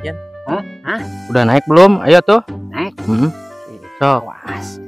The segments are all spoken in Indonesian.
Kuncen? Hah? Hah? Udah naik belum? Ayo tuh. Naik. Hmm. Sok. Was.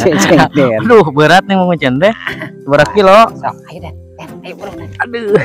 Aduh, berat nih mau teh. Berapa kilo? Sok, ayo Den. Den, ayo. Den. Aduh.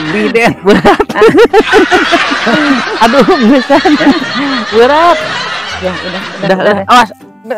Lebih Den. Aduh, bisa. Berat. Ya, udah, Udah, udah. Awas.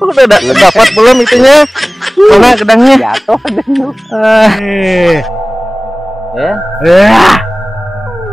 Udah da- dapat belum itunya? Mana gedangnya? Jatuh Den. Eh. Eh.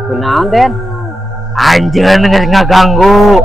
kunaon Den? Anjir nggak ngaganggu.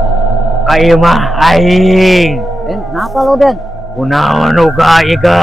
Kayak mah aing. Den, kenapa lo Den? Kunaon uga iga.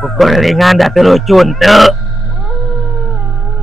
Kukuringan dah teu cunte.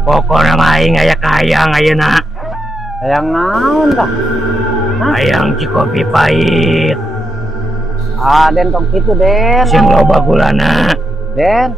Pokoknya mah aing aya kayang ayeuna. Sayang naon dah? Ayang cikopi pahit. Ah, Den tong kitu Den. Sing loba gulana. Den.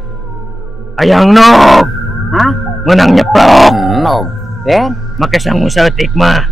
Ayang nog. Hah? Menang nyeplok. Nog. Den. Make sang musautik mah.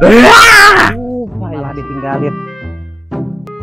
Ah! Uh, malah ditinggalin.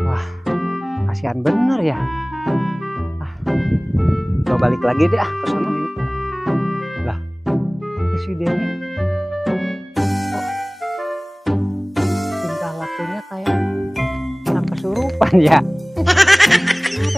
Wah, kasihan bener ya. Ah, coba balik lagi deh ah ke sana. Lah, ini si Denny. Kesurupan ya.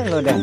Lo Den?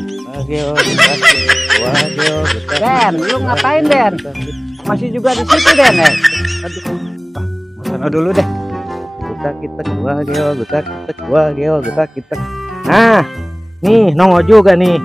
Den, lu ngapain Den? Masih juga di situ Den ya? Sana dulu deh. Gutak kita gua geo, gutak kita gua geo, gutak kita. Nah, nih nongol juga nih.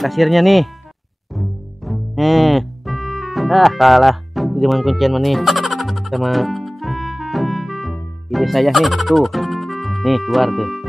Kasirnya nih. Eh. Ah, salah. Itu cuman kuncian mana nih? Sama ide saya nih, tuh. Nih, keluar tuh.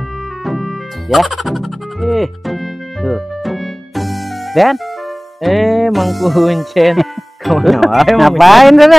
Ya. Eh. Tuh. Den? Eh, Mang Kuncen. Ke mana Ngapain? Den?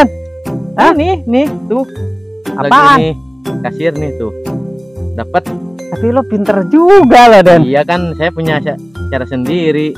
Ah, nih, nih, tuh. Apaan? Lagi nih, kasir nih tuh. Dapat. Tapi lo pinter juga loh Den. Iya kan, saya punya ca- cara sendiri.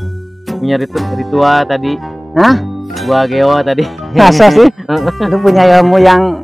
Punya ritu- ritual tadi. Hah? Gua geo tadi. Masa sih? Lu punya ilmu yang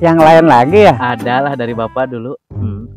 yang lain lagi ya? Ada lah dari bapak dulu.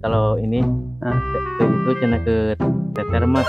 Hmm, kalau ini Ah. itu cina ke teter mah.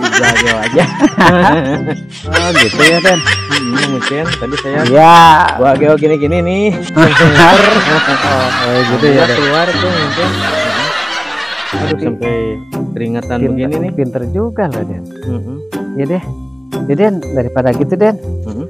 Gua geo aja. Oh gitu ya Den. Hmm, mungkin tadi saya Ya. gua geo gini-gini nih. oh, gitu ya keluar tuh mungkin. Aduh sampai keringatan begini nih. Pinter juga loh Den. Mhm. Ya deh. Ya Den, daripada gitu Den. Mhm.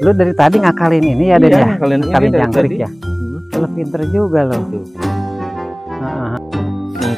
Lu dari tadi ngakalin ini ya Den Iya, ya? Ngakalin dari jangkrik ya? Mhm. Lu pinter juga loh.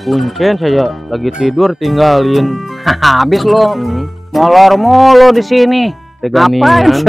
Kuncen saya lagi tidur tinggalin. Habis lu Hmm. molor mulu di sini. Teganian,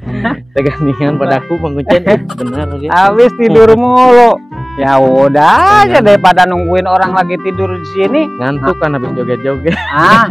teganian padaku Bang Kuncen. Benar lagi. Habis tidur mulu. Ya udah aja daripada nungguin orang lagi tidur di sini. Ngantuk kan habis joget-joget. Ah.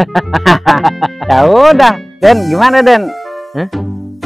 ya udah. Den, gimana Den? Hah?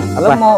Kalau Apa? mau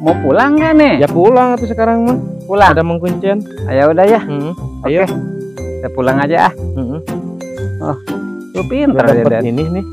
mau pulang gak nih? Ya pulang tuh sekarang mah. pulang. Ada Mang Kuncen. Ya udah ya. Hmm. Ayo. Kita pulang aja ah. Hmm. Lu pinter ya, dapet ini nih.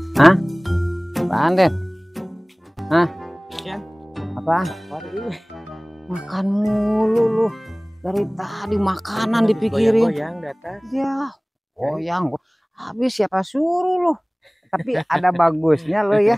Apaan, Den? Hah? Kuncen. Apaan? Makan mulu lu. Dari tadi makanan dipikirin. Goyang di atas. Ya, goyang. Habis siapa suruh lu? Tapi ada bagusnya lo ya.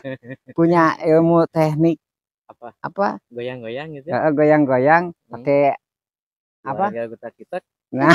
Punya ilmu teknik Apa? apa? Goyang-goyang gitu. eh, Goyang-goyang pakai apa? kita kita. Nah,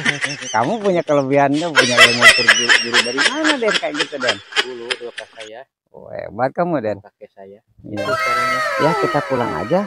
kamu punya kelebihannya, punya ilmu guru dari mana Den kayak gitu Den? dulu dulu pas saya, Oh, hebat kamu Den. kakek saya. Ya, Itu caranya. ya kita pulang aja.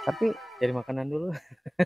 Tapi Cari makanan dulu.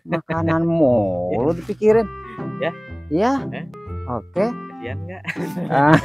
makanan mulu dipikirin. Ya. Iya. Eh? Oke. Kasihan nggak? Ah,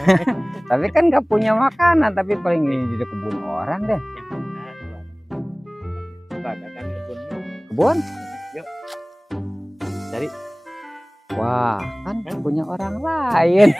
tapi kan nggak punya makanan, tapi paling ini di kebun orang deh. Ada kan. Kebun? Yuk. Cari. Wah, kan punya orang lain.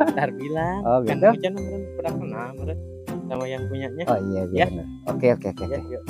Ntar bilang. Oh, Kan gitu? hujan meren pernah kenal meren sama yang punyanya. Oh iya, iya Ya. Oke, oke, oke. Ya, yuk.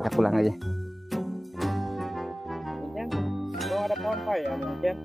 Kita pulang aja. Hujan. Oh, ada pohon ya, hujan.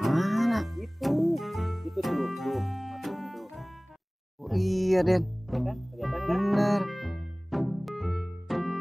Mana? Itu. Itu tuh, tuh. Oh, iya, Den. Ya kan? Kan? Bener.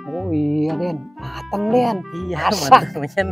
Oh iya, Den. Mateng, Den. Iya, Asak. matang.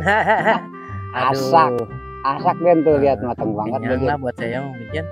Asak. Aduh. asak Den tuh lihat matang banget Kenyang Den. lah buat saya mau Jen.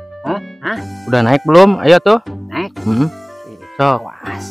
Udah naik belum? Ayo tuh. Naik. Hmm. Sok. Was.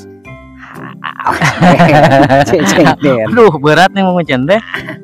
Cecek Den. Aduh, berat nih mau Jen teh.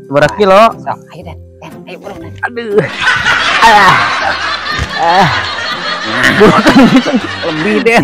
Berapa kilo? Sok, ayo Den. Den, ayo bro. Den. Aduh. Lebih Den.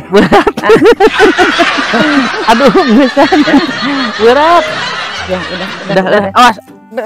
Aduh, bisa. Berat. Ya, udah, Udah, udah. Awas.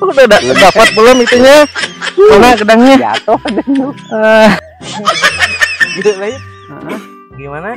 udah, udah, dapat belum itunya? Mana gedangnya? Jatuh. Eh. Gitu ya. Gimana?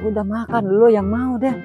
Udah makan dulu yang mau Den.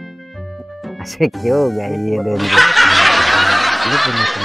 Asik juga iya Den. Ini punya kan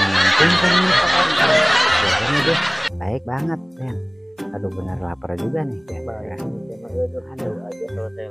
Kayaknya deh baik banget Den. Aduh benar lapar juga nih. Aduh aja kalau saya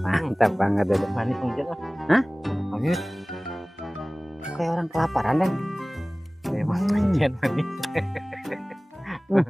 Mantap banget Den. Manis mau Jen? Hah? Manis. Kayak orang kelaparan Den. Emang Hmm. Jen manis.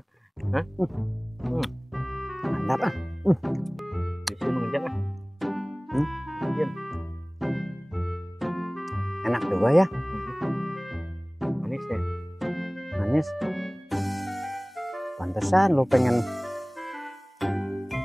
Mantap ah. Bisa Jen ah. Hmm? Enak juga ya. Manis. Pantesan lu pengen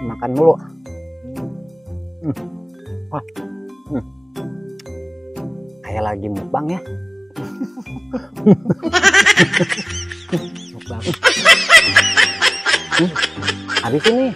makan mulu. Hmm. Wah. Hmm. Kayak lagi mukbang ya. Mukbang. Habis ini.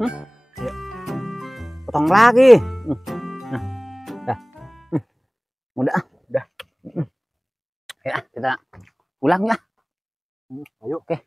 Hmm? Ayo. Potong lagi. Hmm. Nah. Dah. Hmm. Udah. ah. Dah. Hmm. Ya, kita pulang ya. Ayo. Oke.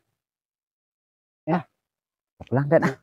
Ya. Kita pulang dan ah.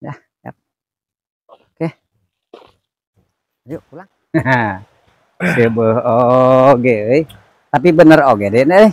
Ya, ya. Oke. Yuk pulang. Sebeh oge euy. Tapi bener oge deh eh.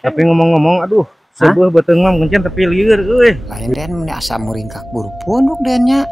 Tapi ngomong-ngomong, aduh, sebuah betengam kencen tapi liur, euy. Lain den mun asa muringkak buru punduk dennya.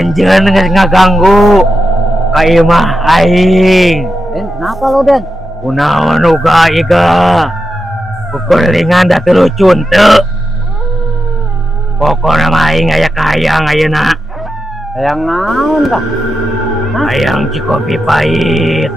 Anjeun geus ngaganggu. Ka ieu mah aing. Den, kenapa lo den? Kunaon uga iga. Kukulingan da teu lucun teu. Pokona mah aing aya kahayang ayeuna. Yang naon tah? Hayang cikopi pahit.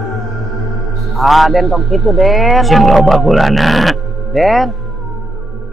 Ah, den tong kitu den. Sing loba gulana. Den,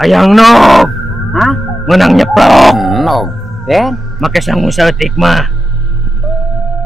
Hayang nog. Hah? Menang nyeplok. no. Den, Make sangu saltik mah.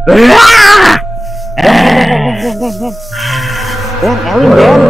Ah! den, Elin den.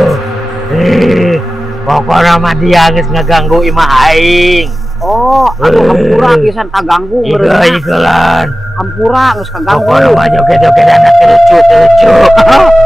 Eh, pokoknya mah dia geus ngaganggu imah aing. Oh, aduh hampura pisan kaganggu Iga meureunna. igelan. Hampura geus kaganggu. Pokoknya mah joget-joget anak lucu lucu.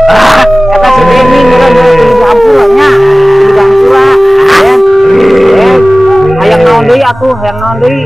Ah, Eta si Denny meureun ibu hampura nya. Ibu hampura. Den. Hayang naon deui atuh, hayang naon deui.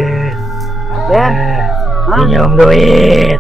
Hah? Pinjam duit.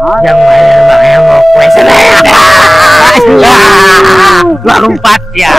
Hah? Yang bayar bang emok kue. Gua lompat ya.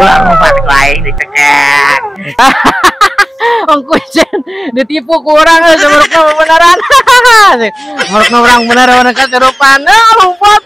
Gua lompat lain dicekek. Ong kucen ditipu ku orang eh semerukna beneran. Semerukna orang bener orang keserupan. Ah, lompat.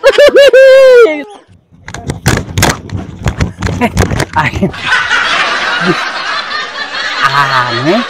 aneh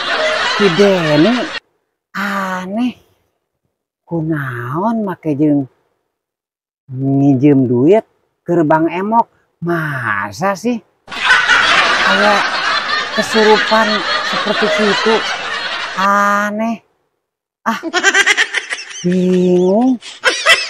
si Denny aneh. Kunaon make jeung nginjem duit ke bank emok? Masa sih? Kayak kesurupan seperti itu. Aneh. Ah bingung.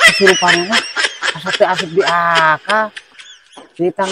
Kesurupannya asap asap di akal. Tang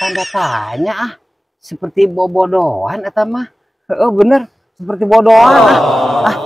tanda tanya ah seperti bobodohan eta mah? Oh bener. Seperti bodohan ah. ah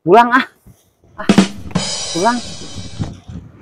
pulang ah. Ah pulang.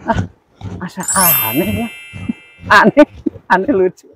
Ah asa aneh ya? Aneh aneh lucu